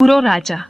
પૂરો રાજા.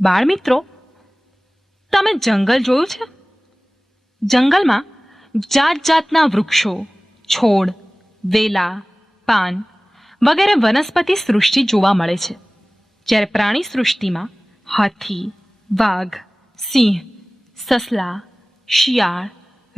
બાળમિત્રો, તમે જંગલ જોયું છે? જંગલમાં જાત જાતના વૃક્ષો, છોડ, વેલા, પાન વગેરે વનસ્પતિ સૃષ્ટિ જોવા મળે છે. જ્યારે પ્રાણી સૃષ્ટિમાં હાથી, વાઘ, સિંહ, સસલા, શિયાળ,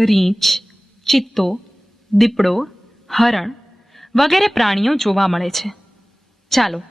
રીંછ, ચિત્તો, દીપડો, હરણ વગેરે પ્રાણીઓ જોવા મળે છે. ચાલો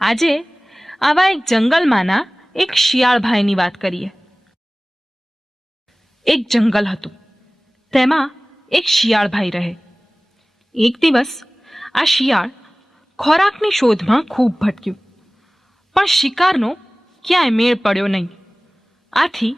આજે આવા એક જંગલમાંના એક શિયાળભાઈની વાત કરીએ. એક જંગલ હતું. તેમાં એક શિયાળભાઈ રહે. એક દિવસ આ શિયાળ ખોરાકની શોધમાં ખૂબ ભટક્યું. પણ શિકારનો ક્યાંય મેળ પડ્યો નહીં. આથી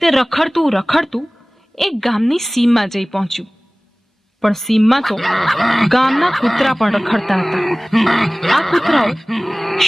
તે રખડતું રખડતું એક ગામની સીમમાં જઈ પહોંચ્યું. પણ સીમમાં તો ગામના કૂતરા પણ રખડતા હતા. આ કૂતરાઓ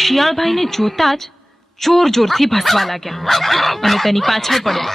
શિયાળભાઈને જોતા જ જોર જોરથી ભસવા લાગ્યા અને તેની પાછળ પડ્યા.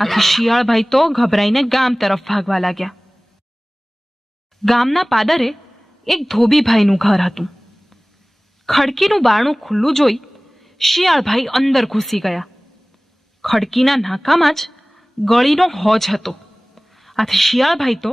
આથી શિયાળભાઈ તો ગભરાઈને ગામ તરફ ભાગવા લાગ્યા. ગામના પાદરે એક ધોબીભાઈનું ઘર હતું. ખડકીનું બારણું ખુલ્લું જોઈ શિયાળભાઈ અંદર ઘૂસી ગયા. ખડકીના નાકામાં જ ગળીનો હોજ હતો. આથી શિયાળભાઈ તો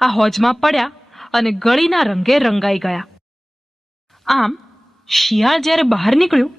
આ હોજમાં પડ્યા અને ગળીના રંગે રંગાઈ ગયા. આમ, શિયાળ જ્યારે બહાર નીકળ્યું,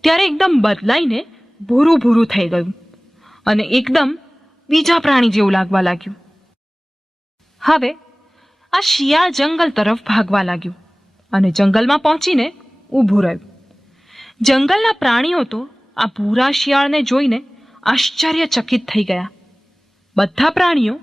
ત્યારે એકદમ બદલાઈને ભૂરું ભૂરું થઈ ગયું અને એકદમ બીજા પ્રાણી જેવું લાગવા લાગ્યું. હવે આ શિયાળ જંગલ તરફ ભાગવા લાગ્યું અને જંગલમાં પહોંચીને ઊભું રહ્યું. જંગલના પ્રાણીઓ તો આ ભૂરા શિયાળને જોઈને આશ્ચર્યચકિત થઈ ગયા. બધા પ્રાણીઓ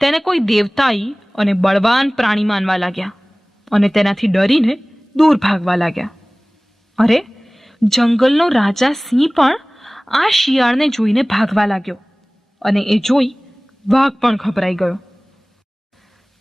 તેને કોઈ દેવતાઈ અને બળવાન પ્રાણી માનવા લાગ્યા અને તેનાથી ડરીને દૂર ભાગવા લાગ્યા. અરે, જંગલનો રાજા સિંહ પણ આ શિયાળને જોઈને ભાગવા લાગ્યો અને એ જોઈ વાઘ પણ ગભરાઈ ગયો.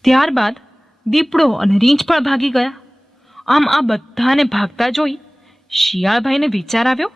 ત્યારબાદ દીપડો અને રીંછ પણ ભાગી ગયા. આમ આ બધાને ભાગતા જોઈ શિયાળભાઈને વિચાર આવ્યો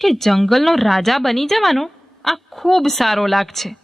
કે જંગલનો રાજા બની જવાનો આ ખૂબ સારો લાગ છે.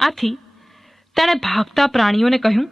આથી તેણે ભાગતા પ્રાણીઓને કહ્યું,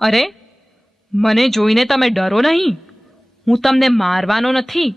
અરે, મને જોઈને તમે ડરો નહીં. હું તમને મારવાનો નથી,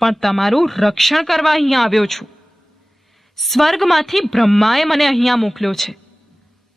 પણ તમારું રક્ષણ કરવા અહીંયા આવ્યો છું. સ્વર્ગમાંથી બ્રહ્માએ મને અહીંયા મોકલ્યો છે.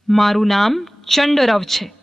મારું નામ ચંડરવ છે.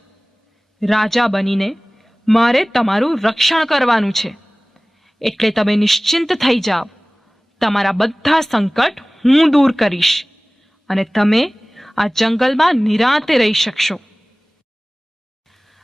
રાજા બનીને મારે તમારું રક્ષણ કરવાનું છે. એટલે તમે નિશ્ચિંત થઈ જાઓ. તમારા બધા સંકટ હું દૂર કરીશ. અને તમે આ જંગલમાં નિરાંતે રહી શકશો.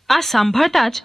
આ સાંભળતા જ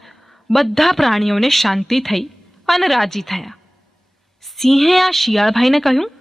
બધા પ્રાણીઓને શાંતિ થઈ અને રાજી થયા. સિંહે આ શિયાળભાઈને કહ્યું,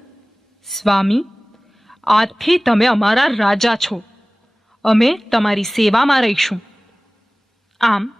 સ્વામી, આજથી તમે અમારા રાજા છો. અમે તમારી સેવામાં રહીશું. આમ,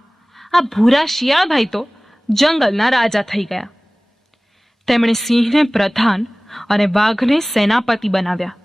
આ ભૂરા શિયાળભાઈ તો જંગલના રાજા થઈ ગયા. તેમણે સિંહને પ્રધાન અને વાઘને સેનાપતિ બનાવ્યા.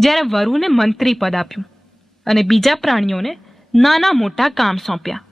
જ્યારે વરુને મંત્રી પદ આપ્યું અને બીજા પ્રાણીઓને નાના મોટા કામ સોંપ્યા.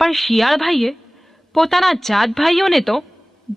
પણ શિયાળભાઈએ પોતાના જાતભાઈઓને તો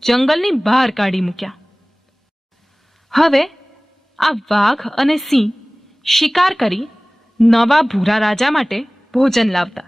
જંગલની બહાર કાઢી મૂક્યા. હવે આ વાઘ અને સિંહ શિકાર કરી નવા ભૂરા રાજા માટે ભોજન લાવતા.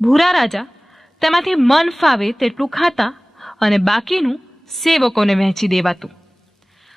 ભૂરા રાજા તેમાંથી મન ફાવે તેટલું ખાતા અને બાકીનું સેવકોને વહેંચી દેવાતું.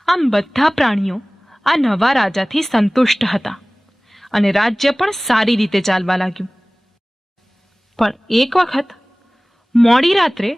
આમ બધા પ્રાણીઓ આ નવા રાજાથી સંતુષ્ટ હતા અને રાજ્ય પણ સારી રીતે ચાલવા લાગ્યું. પણ એક વખત મોડી રાત્રે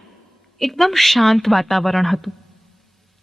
એકદમ શાંત વાતાવરણ હતું.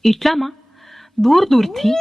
એટલામાં દૂર દૂરથી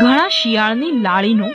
ઘણા શિયાળની લાળીનો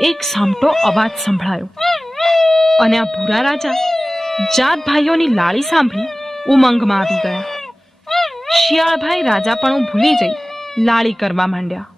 એક સામટો અવાજ સંભળાયો અને આ ભૂરા રાજા જાત ભાઈઓની લાળી સાંભળી ઉમંગમાં આવી ગયા. શિયાળભાઈ રાજા પણ ભૂલી જઈ લાળી કરવા માંડ્યા.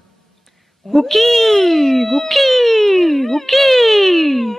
હુકી હુકી હુકી.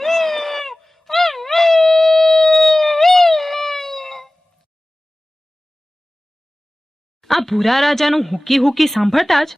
આ ભૂરા રાજાનું હુકી હુકી સાંભળતા જ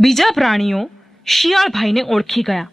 બીજા પ્રાણીઓ શિયાળભાઈને ઓળખી ગયા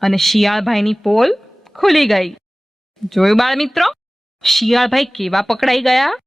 અને શિયાળભાઈની પોલ ખુલી ગઈ. જોયું બાળ મિત્રો શિયાળભાઈ કેવા પકડાઈ ગયા?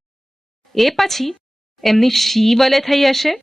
એ પછી એમની શી વલે થઈ હશે?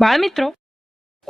બાળ મિત્રો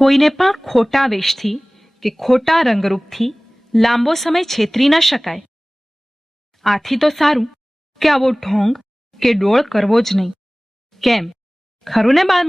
કોઈને પણ ખોટા વેશથી કે ખોટા રંગરૂપથી લાંબો સમય છેતરી ન શકાય. આથી તો સારું કે આવો ઢોંગ કે ડોળ કરવો જ નહીં. કેમ? ખરું ને બાળ